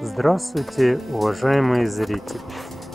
Здравствуйте, уважаемые зрители!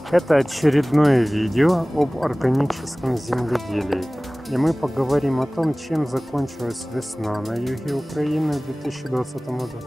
Это очередное видео об органическом земледелии. И мы поговорим о том, чем закончилась весна на юге Украины в 2020 году,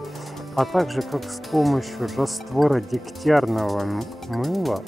а также как с помощью раствора дегтярного мыла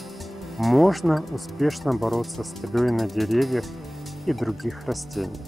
можно успешно бороться с тлей на деревьях и других растениях.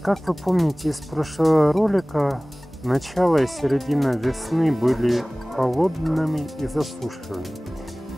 Как вы помните из прошлого ролика, начало и середина весны были холодными и засушливыми.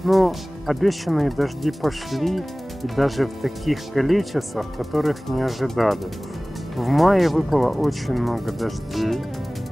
Но обещанные дожди пошли и даже в таких количествах, которых не ожидали. В мае выпало очень много дождей.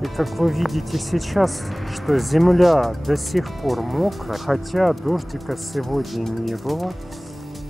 И как вы видите сейчас, что земля до сих пор мокрая, хотя дождика сегодня не было.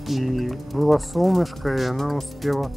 И было солнышко, и она успела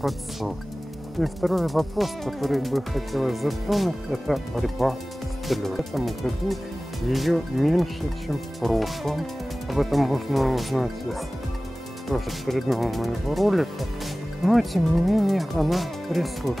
подсохнуть. И второй вопрос, который бы хотелось затронуть, это борьба с тлей. В этом году ее меньше, чем в прошлом. Об этом можно узнать из тоже очередного моего ролика. Но, тем не менее, она присутствует.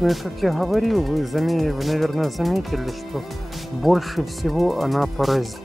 Ну и как я говорил, вы, вы наверное, заметили, что больше всего она поразит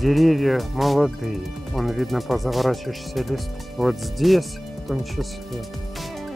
деревья молодые. Он видно по заворачивающейся листу. Вот здесь, в том числе.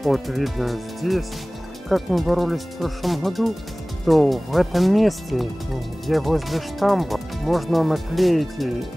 Вот видно здесь. Как мы боролись в прошлом году, то в этом месте, где возле штамба, можно наклеить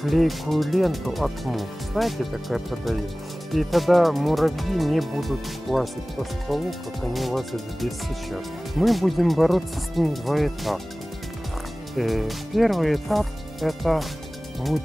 клейкую ленту от мух. Знаете, такая продают. И тогда муравьи не будут лазить по стволу, как они лазят здесь сейчас. Мы будем бороться с ним два этапа. Э, первый этап это будет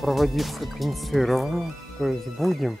проводиться пинцирование, то есть будем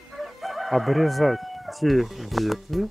обрезать те ветви,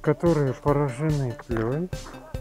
которые поражены тлей,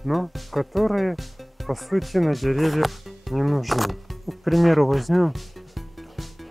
но которые по сути на деревьях не нужны. Ну, к примеру, возьмем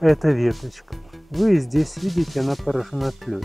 эта веточка. Вы здесь видите, она поражена тлей.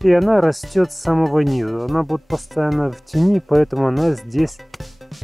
И она растет с самого низа. Она будет постоянно в тени, поэтому она здесь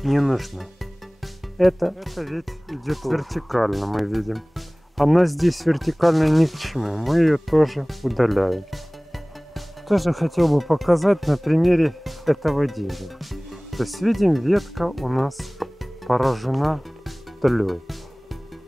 не нужна. Это, это ведь идет вертикально, мы видим. Она здесь вертикально ни к чему. Мы ее тоже удаляем. Тоже хотел бы показать на примере этого дерева. То есть видим, ветка у нас поражена тлей.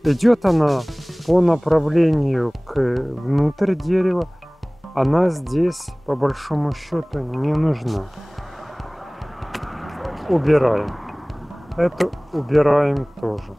Идет она по направлению к внутрь дерева. Она здесь по большому счету не нужна. Убираем. Это убираем тоже.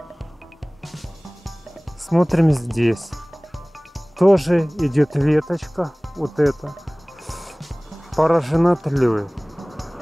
Смотрим здесь. Тоже идет веточка. Вот эта. Поражена тлей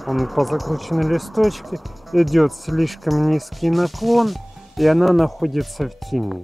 он по закрученной листочке идет слишком низкий наклон и она находится в тени.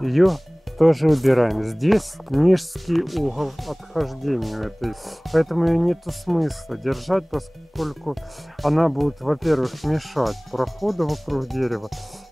Ее тоже убираем. Здесь низкий угол отхождения этой. Поэтому ее нету смысла держать поскольку она будет во-первых мешать проходу вокруг дерева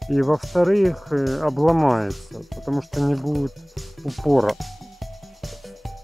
и во-вторых э, обломается потому что не будет упора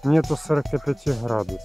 нету 45 градусов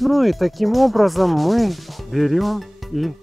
ну и таким образом мы берем и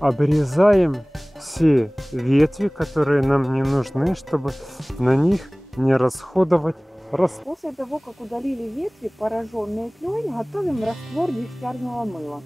обрезаем все ветви, которые нам не нужны, чтобы на них не расходовать раствор. После того, как удалили ветви, пораженные тлей, готовим раствор дегтярного мыла.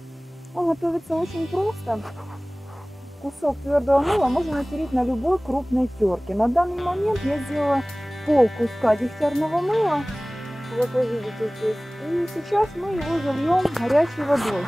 Он готовится очень просто. Кусок твердого мыла можно натереть на любой крупной терке. На данный момент я сделала пол куска дегтярного мыла как вы видите здесь. И сейчас мы его зальем горячей водой.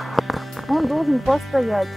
Он должен постоять.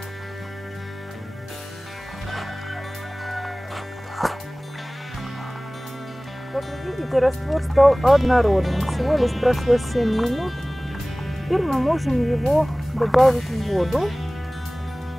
Как вы видите, раствор стал однородным. Всего лишь прошло 7 минут. Теперь мы можем его добавить в воду.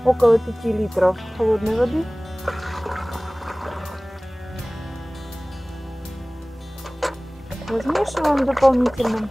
Около 5 литров холодной воды. Размешиваем дополнительно.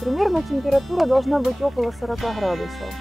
Примерно температура должна быть около 40 градусов.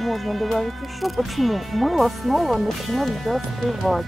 Можно добавить еще. Почему? Мыло снова начнет застывать.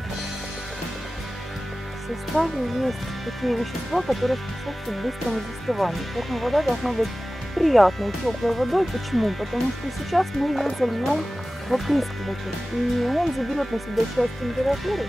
В составе есть такие вещества, которые способствуют быстрому застыванию. Поэтому вода должна быть приятной, теплой водой. Почему? Потому что сейчас мы ее зальем в опрыскиватель. И он заберет на себя часть температуры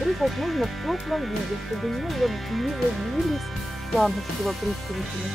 Брызгать нужно в теплом виде, чтобы не, не забились лампочки в опрыскивателе.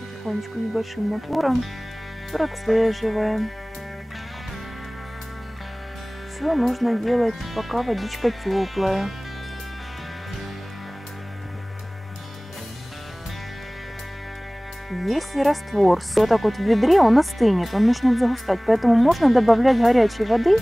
Потихонечку небольшим напором процеживаем. все нужно делать, пока водичка теплая. Если раствор вот так вот в ведре, он остынет, он начнет загустать. Поэтому можно добавлять горячей воды.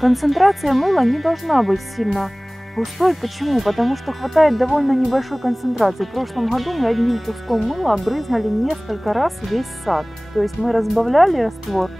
Концентрация мыла не должна быть сильно густой. Почему? Потому что хватает довольно небольшой концентрации. В прошлом году мы одним куском мыла обрызгали несколько раз весь сад. То есть мы разбавляли раствор,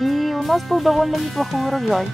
и у нас был довольно неплохой урожай.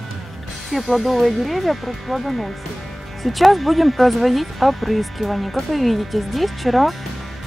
Все плодовые деревья плодоносят. Сейчас будем производить опрыскивание. Как вы видите, здесь вчера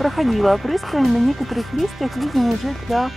проходила опрыскивание. На некоторых листьях, видимо, уже тля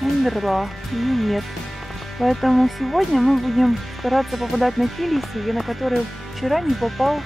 умерла или нет. Поэтому сегодня мы будем стараться попадать на те листья, на которые вчера не попал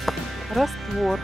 раствор.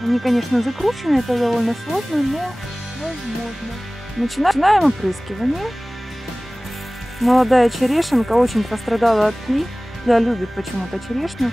Они, конечно, закручены, это довольно сложно, но возможно. Начинаем опрыскивание. Молодая черешенка очень пострадала от тли. Я любит почему-то черешню.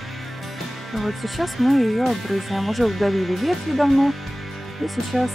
Вот сейчас мы ее обрызгаем. Уже удалили ветви давно. И сейчас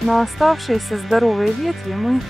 на оставшиеся здоровые ветви мы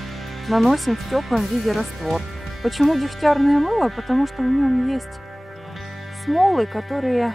наносим в теплом виде раствор. Почему дегтярное мыло? Потому что в нем есть смолы, которые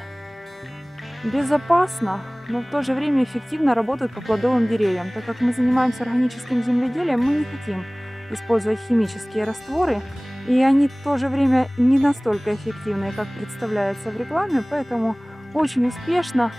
безопасно, но в то же время эффективно работают по плодовым деревьям. Так как мы занимаемся органическим земледелием, мы не хотим использовать химические растворы, и они в то же время не настолько эффективные, как представляется в рекламе, поэтому очень успешно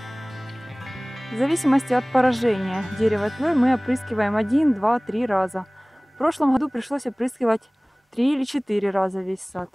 в зависимости от поражения дерева тлей мы опрыскиваем 1, 2, 3 раза. В прошлом году пришлось опрыскивать 3 или 4 раза весь сад.